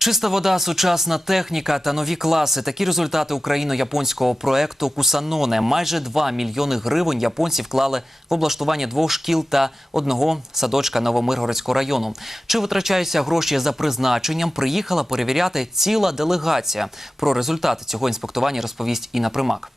Чиста вода, сучасна техніка та нові класи. Такі результати україно-японського проекту Кусаноне. Майже 2 мільйони гривень японці вклали в облаштування двох шкіл та одного садочка Новомиргородського району. Чи витрачаються гроші за призначенням? Приїхала перевіряти ціла делегація. Про результати цього інспектування розповість Інна Примак.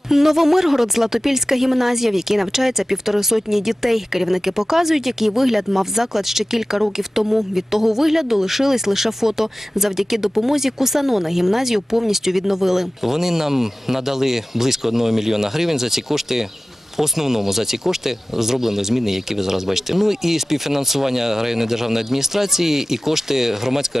Новомиргород – Златопільська гімназія, в якій навчається півтори сотні дітей. Керівники показують, який вигляд мав заклад ще кілька років тому. Від того вигляду лишились лише фото. Завдяки допомозі Кусанона гімназію повністю відновили. Вони нам надали близько 1 мільйона гривень за ці кошти. В основному за ці кошти зроблено зміни, які ви зараз бачите. Ну і співфінансування районної державної адміністрації і кошти громадської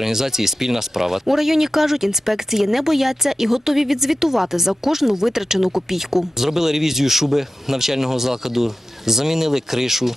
організації Спільна справа. У районі, кажуть, інспекції не бояться і готові відзвітувати за кожну витрачену копійку. Зробили ревізію шуби навчального закладу, замінили кришу,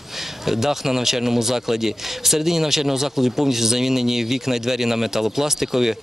дах на навчальному закладі. Всередині навчального закладу повністю замінені вікна і двері на металопластикові.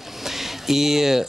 І е,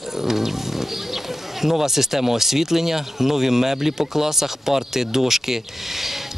нова система освітлення, нові меблі по класах, парти, дошки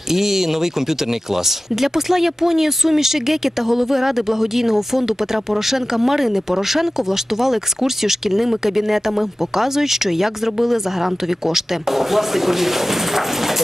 і новий комп'ютерний клас. Для посла Японії Сумі Шигекі та голови Ради благодійного фонду Петра Порошенка Марини Порошенко влаштували екскурсію шкільними кабінетами. Показують, що і як зробили за грантові кошти. Пластикові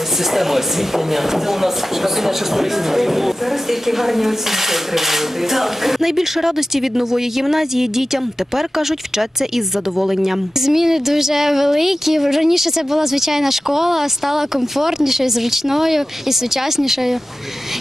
система освітлення. Це у нас кабінет Зараз тільки гарні оцінки отримуєте. Найбільше радості від нової гімназії дітям тепер, кажуть, вчаться із задоволенням. Зміни дуже великі. Раніше це була звичайна школа, стала комфортнішою, зручною і сучаснішою.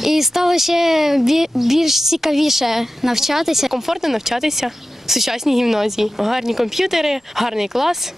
І стало ще бі- більш цікавіше навчатися. комфортно навчатися в сучасній гімназії. Гарні комп'ютери, гарний клас.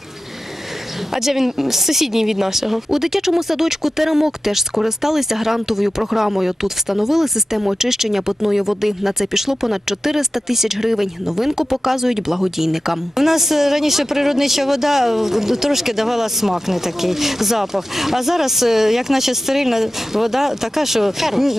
Адже він сусідній від нашого. У дитячому садочку «Теремок» теж скористалися грантовою програмою. Тут встановили систему очищення питної води. На це пішло понад 400 тисяч гривень. Новинку показують благодійникам. У нас е, раніше природнича вода е, трошки давала смак не такий, запах. А зараз, е, як наче стерильна вода, така, що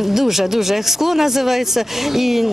дуже, дуже, як скло називається. І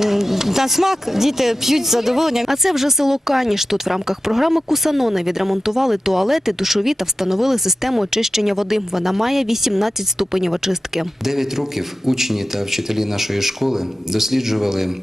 на смак діти п'ють з задоволенням. А це вже село Каніш. Тут в рамках програми «Кусанона» відремонтували туалети, душові та встановили систему очищення води. Вона має 18 ступенів очистки. Дев'ять років учні та вчителі нашої школи досліджували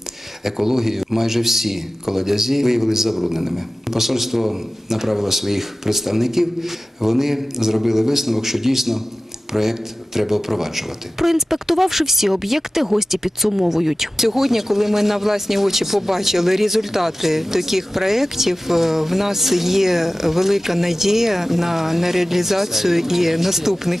екологію. Майже всі колодязі виявилися забрудненими. Посольство направило своїх представників. Вони зробили висновок, що дійсно проєкт треба впроваджувати. Проінспектувавши всі об'єкти, гості підсумовують. Сьогодні, коли ми на власні очі побачили результати таких проєктів, е, в нас є велика надія на, на реалізацію і наступних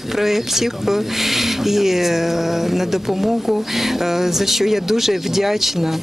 проєктів, е, і е, на допомогу, за що я дуже вдячна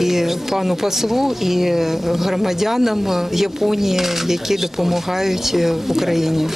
і пану послу, і громадянам Японії, які допомагають Україні.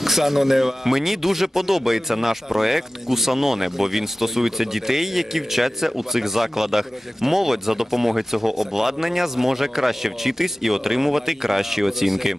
Мені дуже подобається наш проект Кусаноне, бо він стосується дітей, які вчаться у цих закладах. Молодь за допомогою цього обладнання зможе краще вчитись і отримувати кращі оцінки.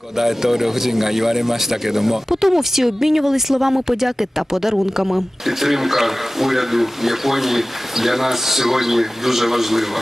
По тому всі обмінювали словами подяки та подарунками. Підтримка уряду Японії для нас сьогодні дуже важлива,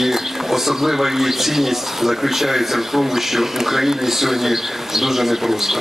і особлива її цінність заключається в тому, що Україні сьогодні дуже непросто.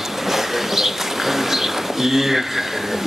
І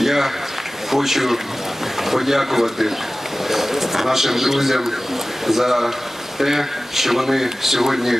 я хочу подякувати нашим друзям за те, що вони сьогодні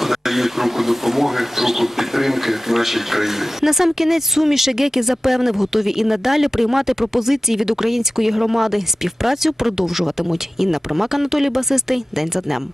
подають руку допомоги, руку підтримки нашій країні. На сам кінець Сумі Шегекі запевнив, готові і надалі приймати пропозиції від української громади. Співпрацю продовжуватимуть. Інна Промак, Анатолій Басистий. День за днем.